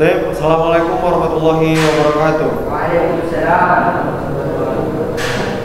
Baik, Assalamualaikum warahmatullahi wabarakatuh. Waalaikumsalam.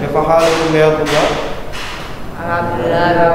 Kaifa halukum ya Tullah? Alhamdulillah.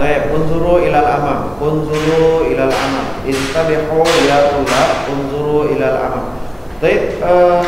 Baik, unzuru ilal amam. Unzuru ilal amam. Istabihu ya Tullah. Unzuru ilal amam. Baik, eh,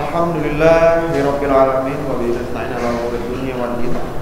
Alhamdulillah Rabbil alamin wa bihi nasta'in ala umuri dunya wad din.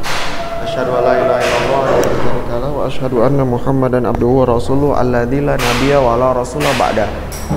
Wa asyhadu anna Muhammadan abduhu wa rasuluhu alladzi la nabiyya wa la rasula ba'da.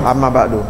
Amma ba'du.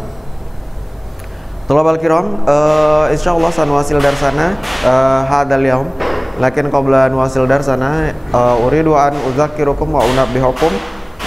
Tulabal kiram, uh, insyaallah sanwasil darsana uh, hadal yaum. Lakin qabla nuwasil darsana uh, uridu an udzakirukum wa unabbihukum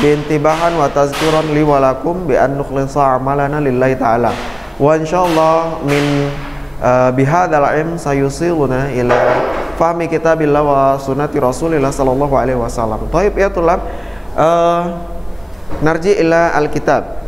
bintibahan wa tazkiran li walakum bi an nukhlisa amalana lillahi ta'ala. Wa insyaallah min uh, bihadzal ilm sayusiluna ila fahmi kitabillah wa sunnati Rasulillah sallallahu alaihi wasallam. Taib ya tulab uh, narji ila al-kitab.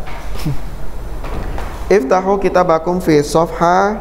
Iftahu kitabakum fi safha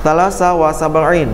Salasa wa sab'in.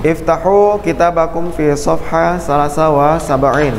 Iftahu kitabakum fi safha salasa wa sab'in.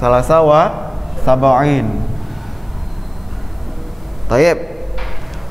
Salasa wa sab'in. Tayyib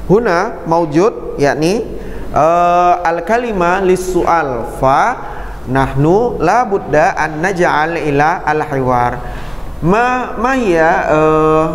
Huna maujud yakni uh, al-kalima lis-su'al fa nahnu la budda an naj'al ila al-hiwar. Ma ma ya uh,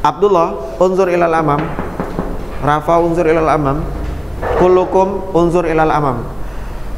Abdullah unzur ilal amam. Rafa unzur ilal amam. Kullukum unzur ilal amam.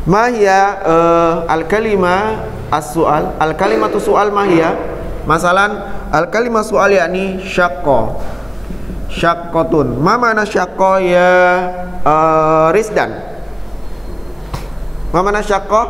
Mahya uh, Al-kalima as-su'al. Al-kalimatu su'al mahya Masalan Al-kalimah su'al yakni syakko. Syakkotun Ma mana syakko ya uh, Rizdan Ma mana syakko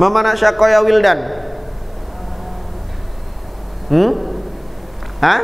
Ma mana syakko ya Wildan Hmm? Hah?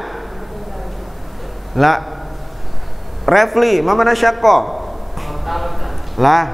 La Refli, ma mana syakko? Lah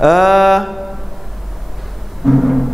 Eh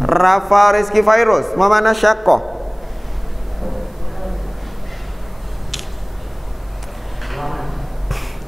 Rafa Rizky Virus, ma mana syakko?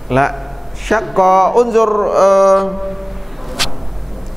La syakko unzur uh,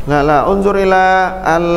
La la unzur ila al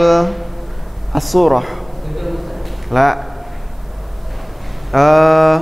as-surah. La uh,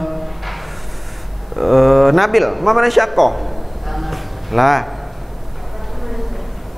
uh, Nabil, ma mana syakko? Lah.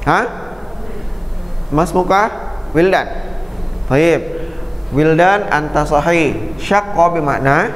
Hah? Mas muka Wildan. Baik. Wildan anta sahih. Syakko bermakna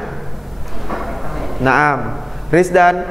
Naam. Rizdan,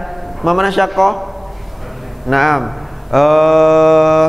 ma mana syakko? Naam. Uh,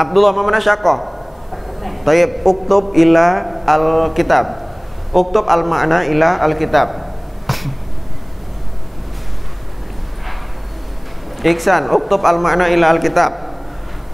Abdullah ma mana syakko? Tayyib uktub ila al-kitab Uktub al-ma'na ila al-kitab Iksan uktub al-ma'na ila al-kitab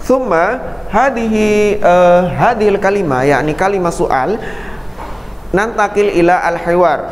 Thumma hadihi uh, hadhil kalimah yakni kalimah soal nantakil ila al-hiwar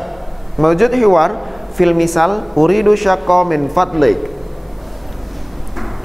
Mawjud hiwar fil misal uridu syaqqa min fadlik.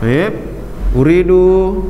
Baik. Uridu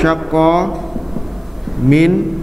syaqqa min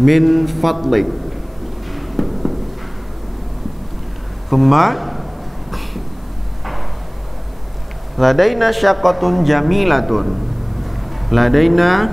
min fadlik. Thumma Ladaina syaqqatun jamilatun. Ladaina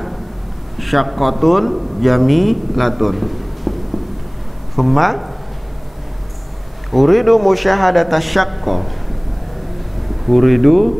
syaqqatun jamilatun. Thumma Uridu musyahadata syaqqa Uridu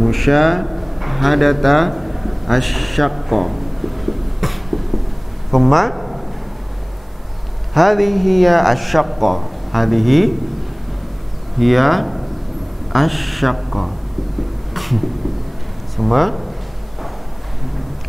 musyahadata asyaqqa Thumma Hadhihi hiya asyaqqa Hadhihi hiya asyaqqa Thumma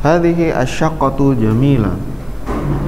Hadhihi asyaqqatu jamila.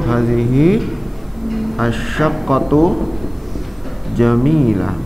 Hadhihi asyaqqatu jamila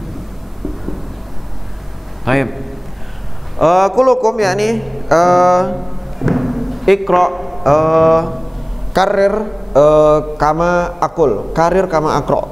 Baik. Uh, Kulukum yakni uh, Ikra uh, karir uh, kama akul. Karir kama akro.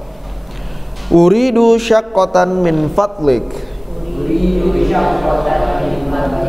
Uridu syaqqatan min fadlik.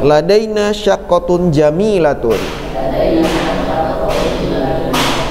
Ladaina syaqqatun jamilatun.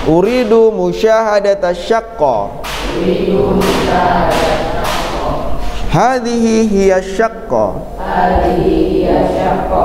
Uridu musyahadata syaqqa Hadihi hiya syakko. Hadihi hiya syakko.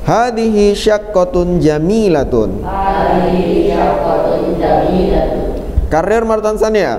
Hadhihi syakkotun jamilatun. Hadhihi syakkotun jamilatun. Karir Martan Sania ya?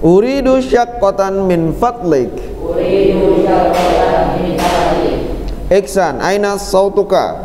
Uridu syakkotan min fadlik. Uridu syakkotan min fadlik. Iksan, aina sautuka?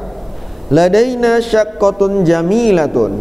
Ladaina syakkotun jamilatun.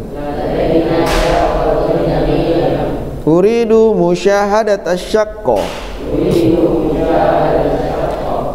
Uridu musyahadat asyakko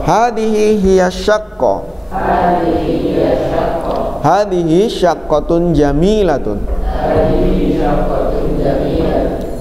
Hadihi hiya syakko. Hadihi syakkotun jamilatun.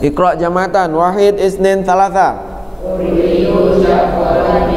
Iqra jamatan Wahid isnin thalatha. Uridu syakkotan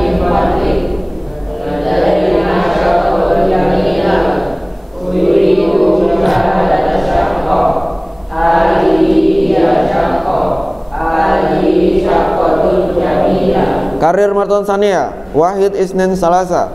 Karir Marton Sania Wahid Isnin Salasa.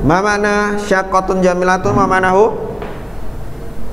Mamana syakotun jamilatun mamanahu?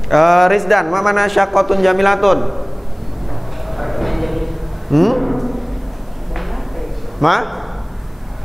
Uh, Rizdan mamana syakotun jamilatun. Ma?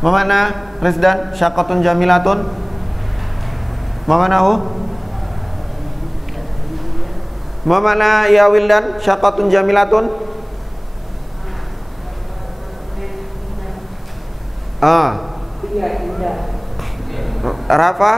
Ma mana Rizdan syaqqatun jamilatun? Ma manahu? Ma mana ya Wildan syaqqatun jamilatun? Ah. Rafa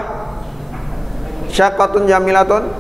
Syakotun jamilatun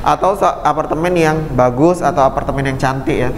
Atau apartemen yang bagus Atau apartemen yang cantik ya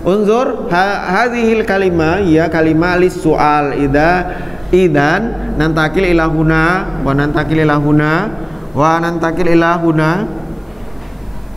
Unzur ha hadhil kalima ya kalima lis soal ida idan nantakil ilahuna wa nantakil ilahuna wa nantakil ilahuna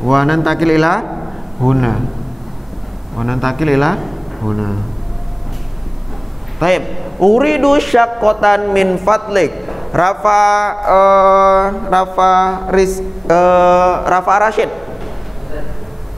wa nantakil ilahuna wa nantakil ilahuna Taib. Uridu syaqqatan min fadlik. Rafa eh, Rafa Riz eh, Rafa Rashid.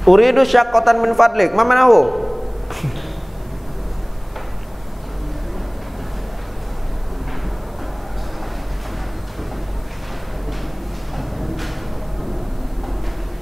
Uridu syaqqatan min fadlik. Ma manahu?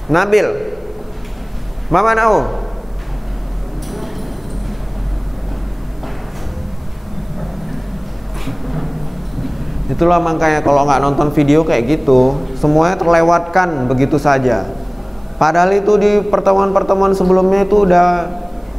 Nabil. Ma manahu? Itulah makanya kalau nggak nonton video kayak gitu, semuanya terlewatkan begitu saja. Padahal itu di pertemuan-pertemuan sebelumnya itu udah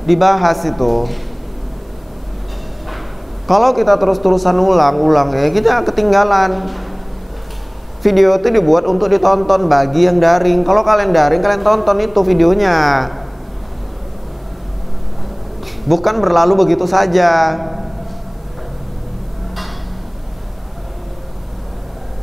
dibahas itu. Kalau kita terus-terusan ulang-ulang ya kita ketinggalan. Video itu dibuat untuk ditonton bagi yang daring. Kalau kalian daring, kalian tonton itu videonya. Bukan berlalu begitu saja.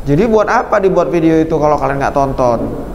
Jadi buat apa dibuat video itu kalau kalian nggak tonton?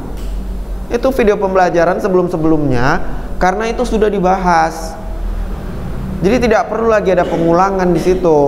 Itu video pembelajaran sebelum-sebelumnya karena itu sudah dibahas. Jadi tidak perlu lagi ada pengulangan di situ.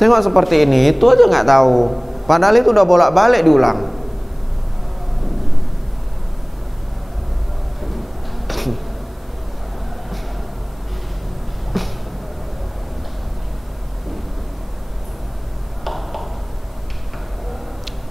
Tengok seperti ini, itu aja nggak tahu. Padahal itu udah bolak-balik diulang.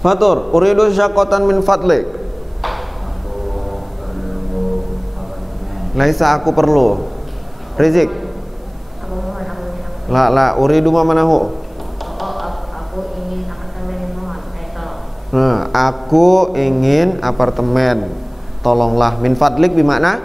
Fatur, uridu syakotan min fadlik. Laisa aku perlu. Rizik. La la uridu ma manahu. Nah, aku ingin apartemen. Tolonglah min fadlik bermakna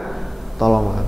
tolonglah.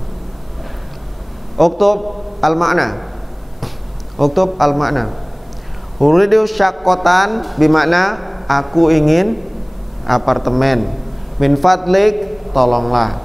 Uktub al makna. Uktub al makna. Uridu syakotan bermakna aku ingin apartemen. Min fadlik tolonglah.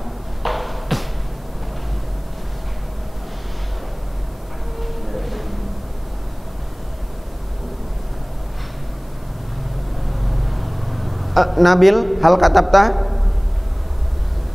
Eh, Nabil, hal katabta?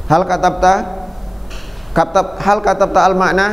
Hal katabta? Katab hal katabta al makna?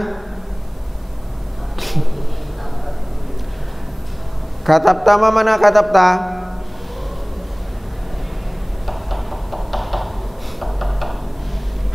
Katabta ma mana katabta?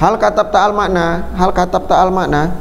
Hal katab ta'al makna, hal katab ta'al makna.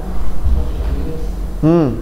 Hmm.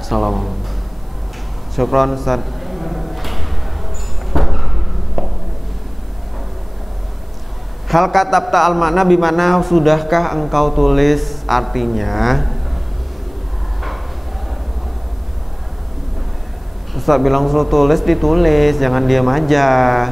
Salam. Syukran Ustaz. Hal katab ta'al makna bimana sudahkah engkau tulis artinya? Ustaz bilang suruh tulis ditulis, jangan diam aja.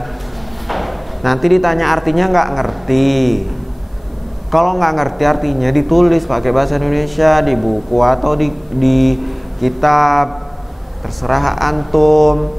Nanti ditanya artinya nggak ngerti. Kalau nggak ngerti artinya ditulis pakai bahasa Indonesia di buku atau di di kitab. Terserah antum.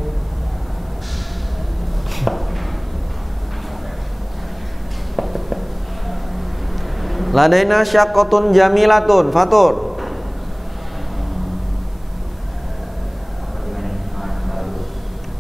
Ladaina syaqqatun jamilatun fatur.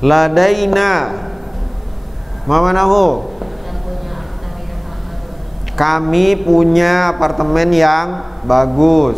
Ladaina. Mamanahu Kami punya apartemen yang bagus.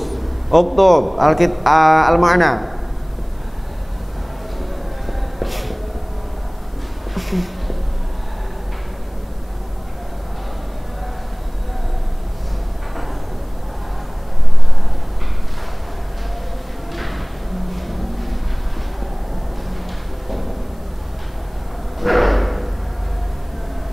Uktub Alkit uh,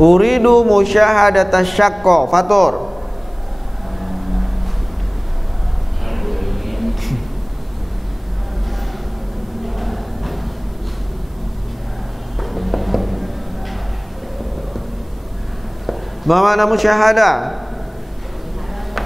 Uridu musyahadata syakko Fatur Mana musyahadah?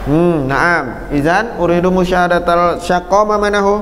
Hmm, naam. Izan uridu musyahadatal syakko mamanahu?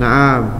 Naam.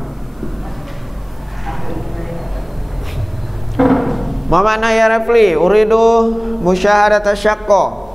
Ma makna ya Rafli? Uridu musyahadat asyakko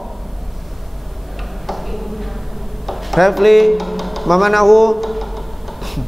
Rafli Ma manahu?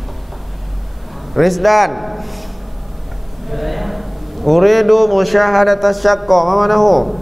Rizdan Uridu musyahadat asyakko Ma manahu?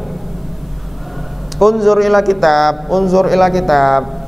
Unzur ila kitab Unzur ila kitab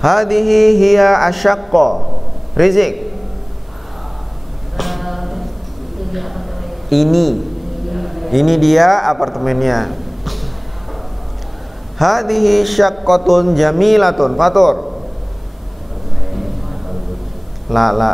Hadihi hiya asyaqqa. Rizik. Ini. Ini dia apartemennya. Hadihi syaqqatun jamilatun. Fatur. La la.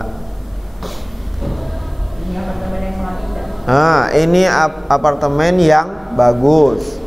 Ah, ini apartemen yang bagus.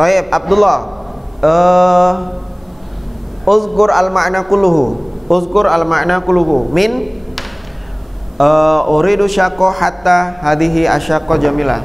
Taib Abdullah. Uh, Uzkur al-ma'na kulluhu. Uzkur al-ma'na kulluhu. Min uh, Uridu hatta hadihi asyakko jamilah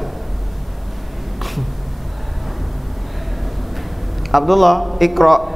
Abdullah Iqra.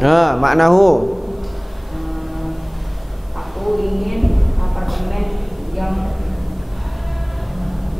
Ah, maknahu Aku ingin yang sampai apartemen kalau enggak Naam. Istamir. Ladaina syahatan jamila. Kami mempunyai apartemen yang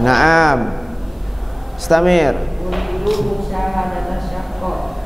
Naam. Istamir. Uridu musyahadata syakko.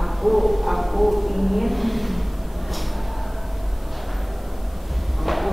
Aku aku ingin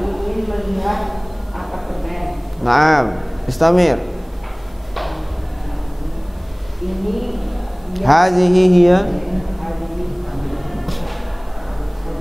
ingin melihat apartemen. Naam. Istamir. Ini Hazihi hiya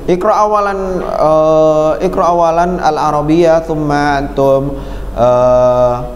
Ikra awalan uh, Ikra awalan al-arabiyah thumma antum uh,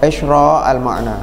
Ishra al-ma'na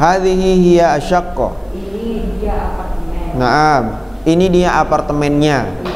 Hadhihi hiya asyaqqa Ini dia apartemen Naam Ini dia apartemennya Ini dia apartemennya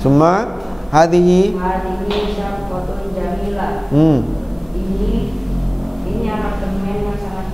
Summa Hadhihi Hadihi syaqqatun jamila Hmm Ini Ini apartemen yang sangat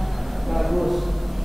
bagus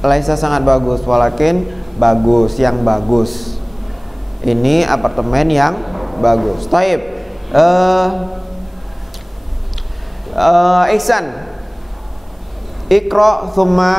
Laisa sangat bagus Walakin bagus Yang bagus Ini apartemen yang bagus Taib Eh eh, Ihsan. Iqra thumma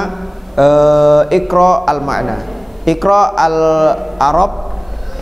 eh, Iqra al-ma'na. Iqra al-Arab.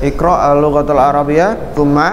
Iqra al-lughatul Arabiyah thumma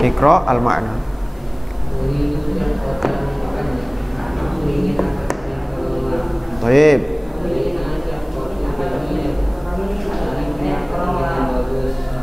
Iqra al-ma'na. Taib.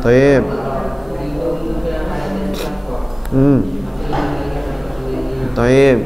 Taib. Hmm. Taib.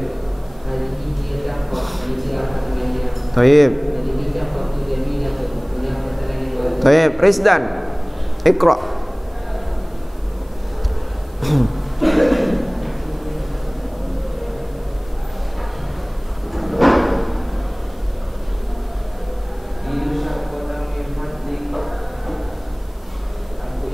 Taib.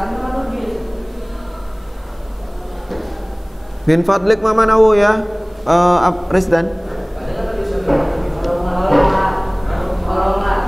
Kamu kalau di Min fadlik mama nahu ya. Uh. tolonglah,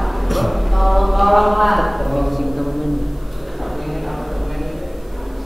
tolonglah, tolong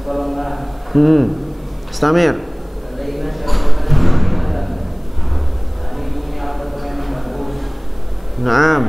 tolonglah. Hmm. Stamir. Naam.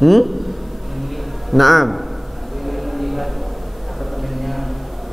Hmm? Naam.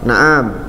Naam.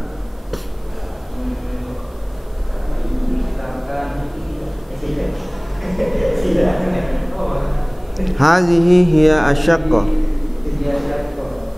Hazihi hiya asyaqqah.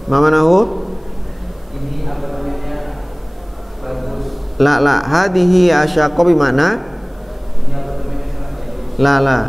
Ma manahu? La la, hadhihi asyaqqah bi mana? La la.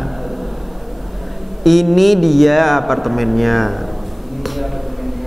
Ini dia apartemennya.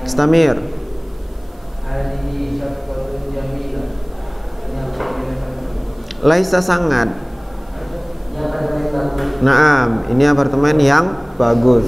Stamir. Laisa sangat. Naam, ini apartemen yang bagus.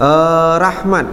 Eh, Rahmat.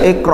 Hmm.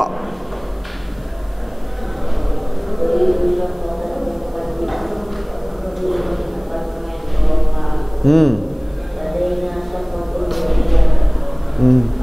Hmm. Hmm.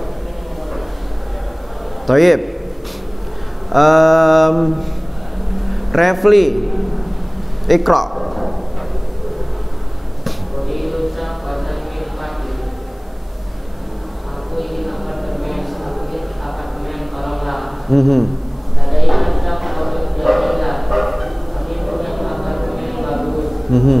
Kami punya apartemen yang bagus. Mhm.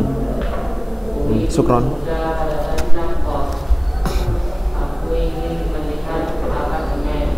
Umi Sukron. sudah ada enam kos. Aku ingin melihat apartemen.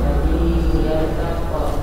Jadi dia enam kos.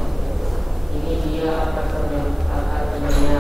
Ini dia apartemen apartemennya.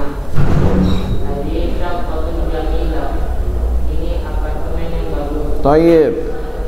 Jadi Syafqatun Jamilah. Ini apartemen yang bagus. Taib.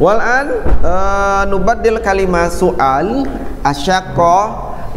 Wal an uh, nubaddil kalimah su'al asyaqqa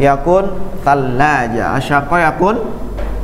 yakun thallaja. Asyaqqa yakun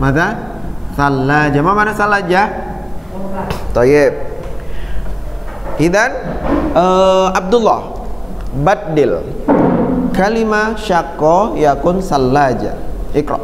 Mada? Thallaja. Ma mana thallaja? Taib. Idan uh, Abdullah baddil kalimah syaqqa yakun sallaja. Iqra.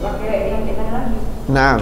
Pakai yang kita lagi. Naam.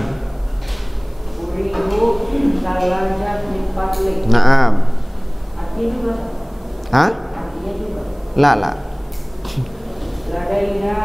Uridu salaja min fadlik. Naam. Artinya juga. Hah? Artinya juga. La la. Ladaina.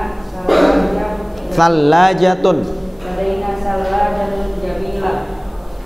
Ladaina salajatun jamilah.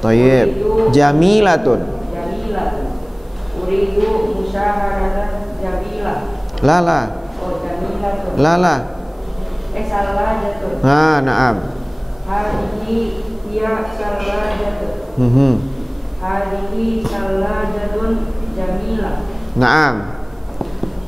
Tayyib. Jamilatun. Uridu. La la. Oh jamilatun. La la. Eh salajatun. Ha, naam. Hiya salajatun. Mhm. Hadihi salajatun jamilah. Naam.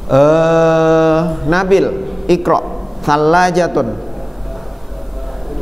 Eh, Nabil, Iqra. Thallajatun.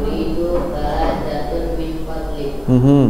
Uridu kalajatun min fadlik Mhm.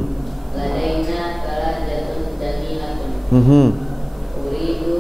Ladaina kalajatun jamilatun Mhm. Uridu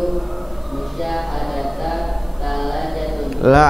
musyahadata talajatun La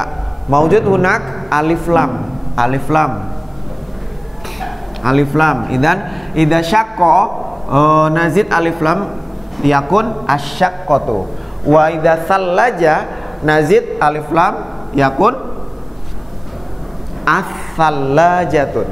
maujud hunak alif lam. Alif lam. Alif lam. Idan idza syaqqa uh, nazid alif lam yakun asyaqqatu. Wa idza sallaja nazid alif lam yakun as-sallajatun.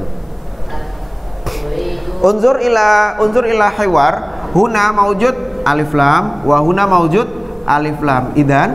Unzur ila unzur ila hiwar huna maujud alif lam wa huna maujud alif lam idan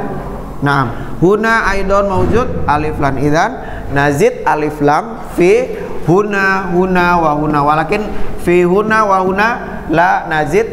Naam huna aidon maujud alif lam idan nazid alif lam fi huna huna wa huna walakin fi huna wa huna la nazid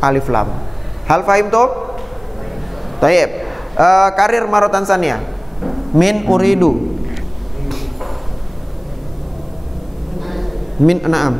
alif lam. Hal fahim tuh? Taib. Eh, karir marotan sania min uridu. Min naam.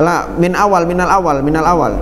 La, min awal, minal awal, minal awal.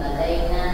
Ladaina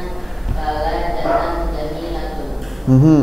talajatan jamilatun Mhm.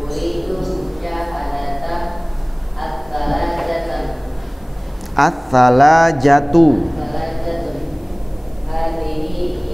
Uridu musyahadata at-talajatan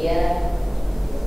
Iya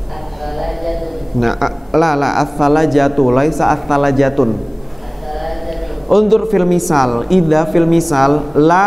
at-talajatun Nah, la la as-salajatu laisa as-salajatun. At-talajatun Undur fil misal, idza fil misal la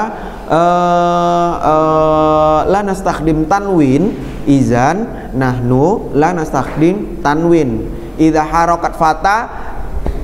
eh, eh, la nastakhdim tanwin. Izan nahnu la nastakhdim tanwin. Idza harokat fata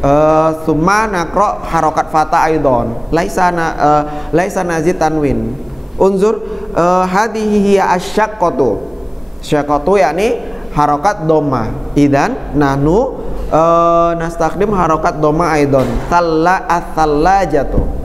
eh, summa nakro harokat fata aidon. Laisa na, eh, laisa nazid tanwin. Unzur eh, hadhihi hiya asyaqqatu. Syaqqatu yakni harokat doma. Idan nahnu eh, nastakhdim harokat doma aidon. Salla as-sallajatu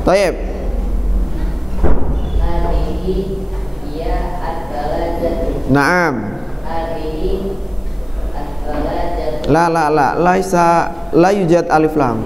Taib Hadihi iya at-talajatun Naam Hadihi at-talajatun La la la. Laisa la yujad alif lam.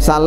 Jami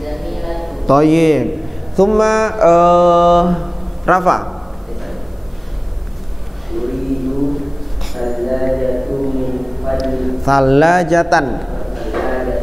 Jamilatun Tayyib. Thumma eh, Rafa. Salajatan.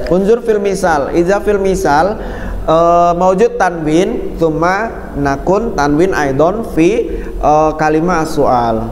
Unzur fil misal. Iza fil misal eh, Maujud tanwin Thumma nakun tanwin aidon Fi eh, kalimah soal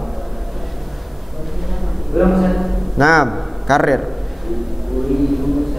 Naam Karir. Uridu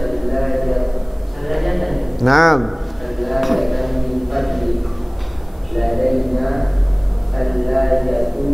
Talajatu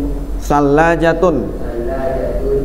Salajatun Talajatun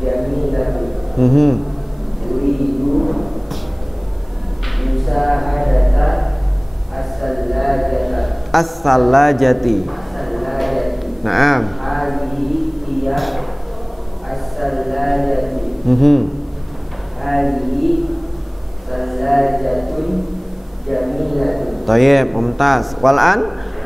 Jamilatun Mhm. Uridu Musahadata As-salajata As-salajati As-salajati Naam As-salajati Mhm. Mumtaz. Walan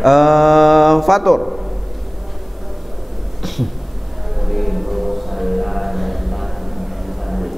eh fatur.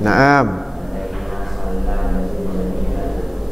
Naam.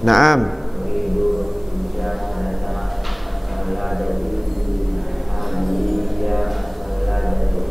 Naam.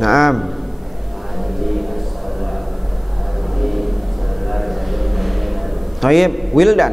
Naam. Tayyib, wildan.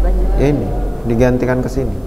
banyak Ini digantikan ke sini.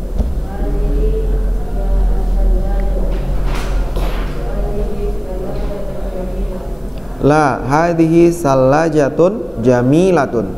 La hadhihi salajatun jamilatun.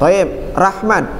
Taib, Rahman.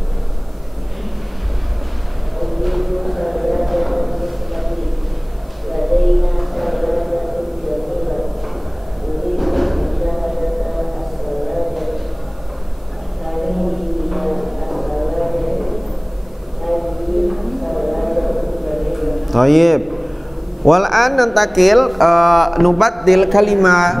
Wal an nantakil uh, nubaddil kalimah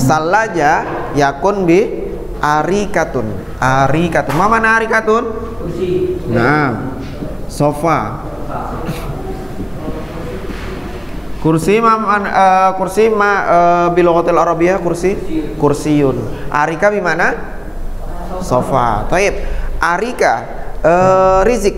salaja yakun bi arikatun. Arikatun. Ma mana arikatun? Kursi Nah, sofa. Kursi ma man- eh, kursi ma uh, bilughatil arabiyah kursi kursiyun. Arika bimana? Sofa. Taib. Arika eh, rizik.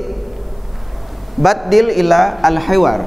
Badil ila al hiwar.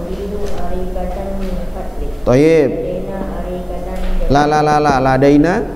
Uridu arikatan min fadlik. Taib. Arikatan La la la la ladaina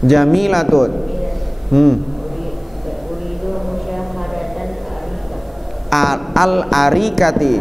jamilatun. Hmm. Al, arikati.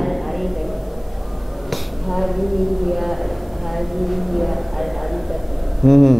Hmm.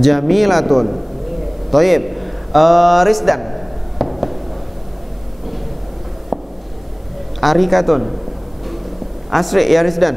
Jamilatun. Taib. Eh, Rizdan. Arikatun. Asri ya Rizdan.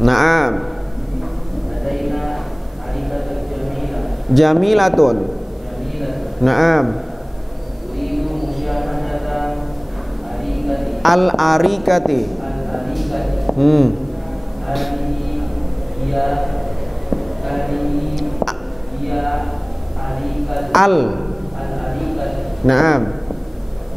Naam. Jamilatun. Naam. Al arikati. Hmm. Al. Naam.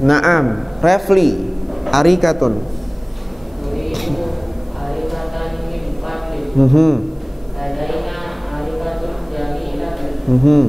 Naam. Refli. Arikatun. Mhm. Mhm.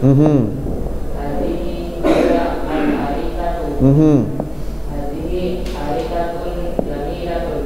Mhm. Mhm. Hadhihi arikatun jamilatun. Taib. Eh, Nabil. Uridu arikatan min fadlik. Mhm. Ladaina arikatun jamilatun. Mhm.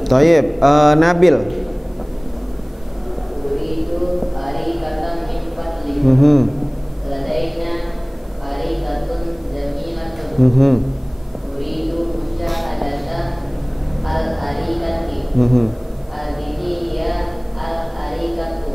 Mhm. Hadhihi hiya al-arikatu.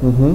Mhm.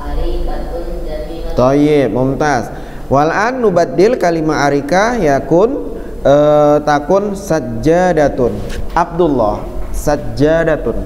Arikatun jamilatun. Tayyib, mumtaz. Wal an nubaddil kalimah arika yakun eh, takun sajjadatun. Abdullah, sajjadatun.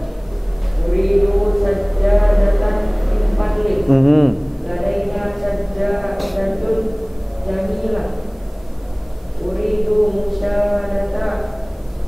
Uridu sajjadatan min fadlik. Mhm. Ladaina sajjadatun jamilah. Uridu musyahadata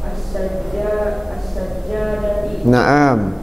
as-sajja as-sajjadati. Naam.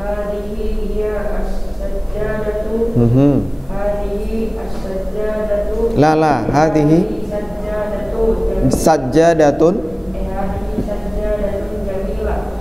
Hadhihi hiya as-sajjadatu. Mhm. Hadhihi as-sajjadatu. La la, hadhihi sajjadatu. Sajjadatun.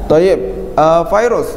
Tayyib. Eh, Virus.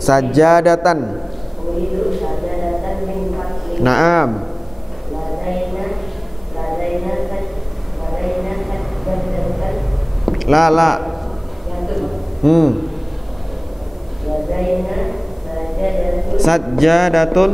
Sajadatan. Naam. La la. Hmm. Ladaina sajadatun Sajjadatun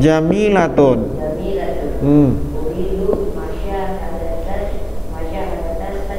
jamilatun. Hmm.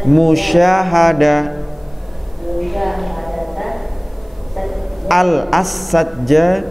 Musyahada al as-sajja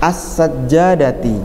as-sajjadati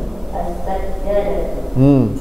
Hmm.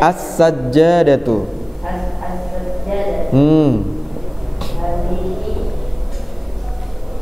As-sajjadatu. as- as-sajjadatu Hmm. hadhihi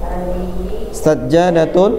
hadhihi Sajjadatun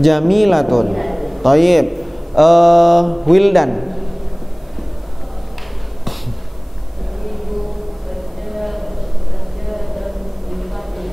jamilatun. Tayyib. Eh, Wildan.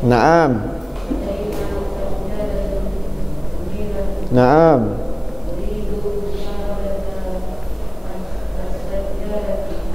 Naam. Naam.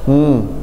Hmm.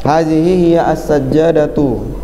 Hadhihi hiya as-sajjadatu.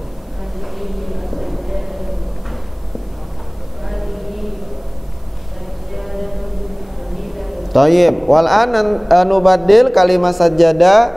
Tayyib. Wal an nubaddil kalimat sajada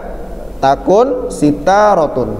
takun sitarotun.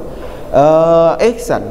Eh, ihsan.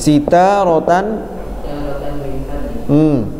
Sitarotan. Hmm.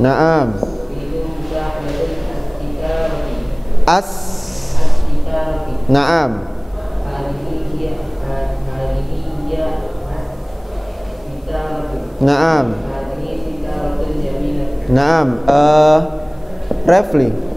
Naam. As. Naam. Naam. Naam. Uh, Refli.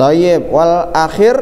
Tayyib. Wal akhir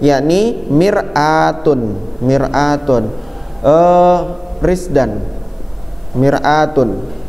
yakni mir'atun, mir'atun. Eh Rizdan. Mir'atun. Mir'atan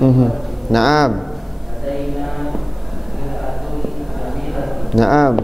Mhm. Naam, naam,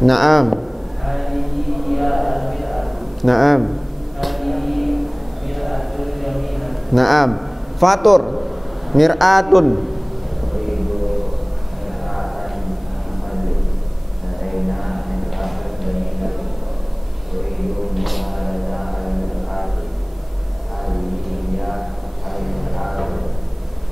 naam, al-mir'at. Naam, Hadhihi mir'atun jamilah naam. Fatur. Mir'atun.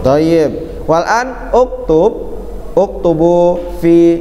Tayyib. Wal an uktub uktubu fi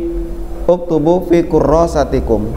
uktubu fi kurrasatikum.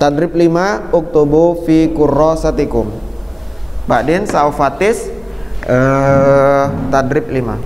Tadrib 5 uktubu fi kurrasatikum. Ba'din saufatis eh tadrib 5.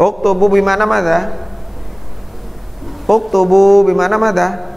Uktubu bimana madza? Uktubu bimana madza?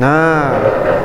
Nah,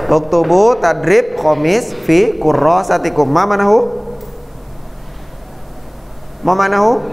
uktubu tadrib khomis fi kurrasatikum. Ma manahu? Ma manahu?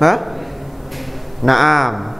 Hah? Naam.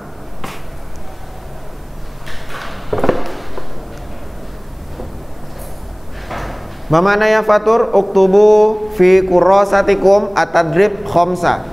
Mamana ya fatur uktubu fi kurrasatikum at-tadrib khamsa.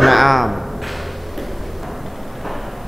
Naam.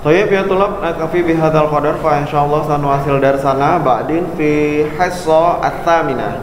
Tayyib ya tulab nakafi bihadzal qadar fa insyaallah sanuwasil darsana ba'din fi hissa ats-tsaminah.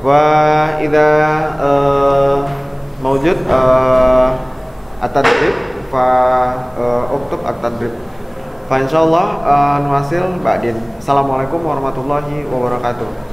Wa idza uh, mawjud uh, fa uh, uktub at-tadrib. Fa insyaallah uh, nuwasil ba'din. Assalamualaikum warahmatullahi wabarakatuh.